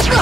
Come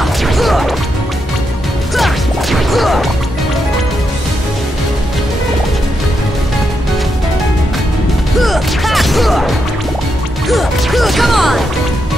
on!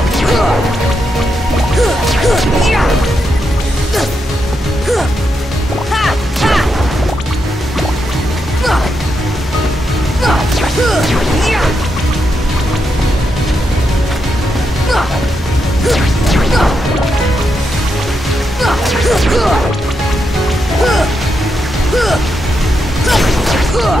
Ugh!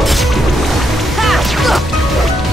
Ha! Ugh!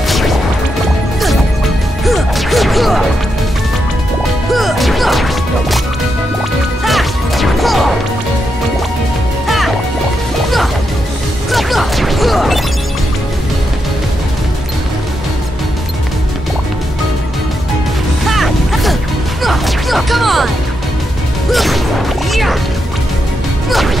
Here!